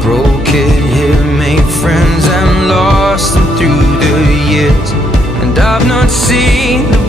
broke it here, made friends and lost them through the years. And I've not seen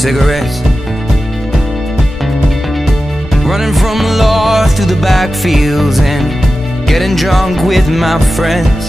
cigarettes. Running from the law through the backfields and getting drunk with my friends.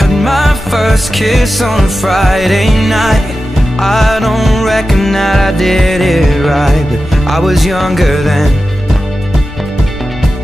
Had my first kiss on a Friday night. I don't reckon that I did it right, but I was younger then.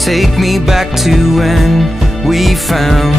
Take me back to when we found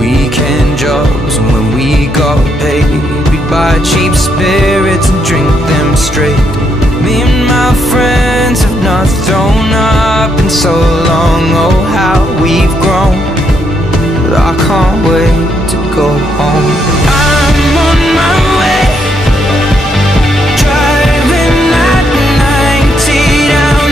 weekend jobs and when we got paid. Buy cheap spirits and drink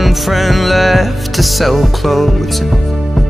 One friend left to sell clothes.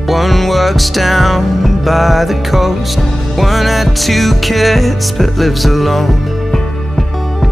One works down by the coast. One had two kids but lives alone.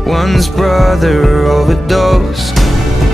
One's brother overdosed.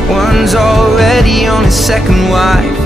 One's already on his second wife.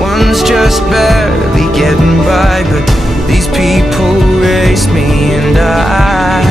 One's just barely getting by. But these people race me, and I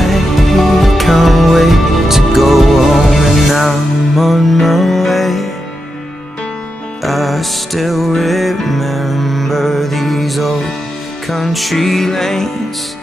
can't wait to go home. Country lanes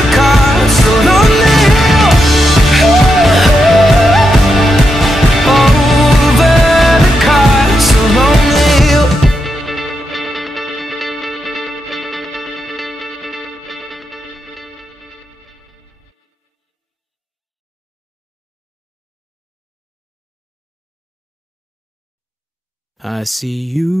I see you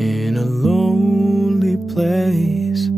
in a lonely place.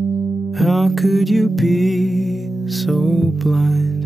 How could you be so blind?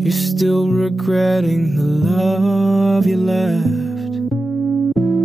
You're still regretting the love you left,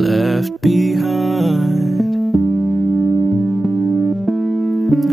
left behind.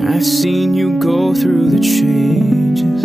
I've seen you go through the changes,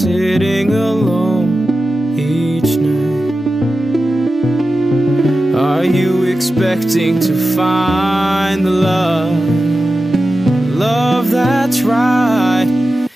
sitting alone expecting to find the love, love that's right?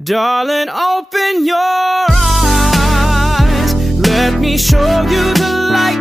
Darling, open your eyes. Let me show you the light.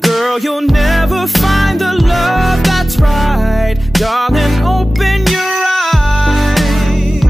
Girl, you'll never find the love that's right. Darling, open your eyes.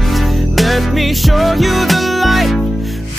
Let me show you the light.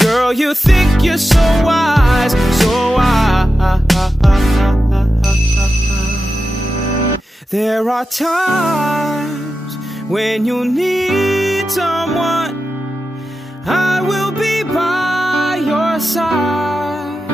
Girl, you think you're so wise, There are times when you need someone. I will be by your side.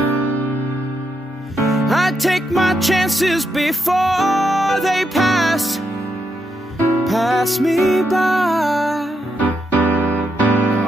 I take my chances before they pass, pass me by.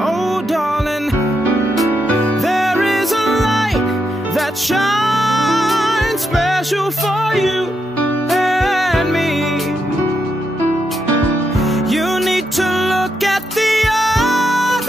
Oh, darling, there is a light that shines special for you.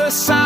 Sun.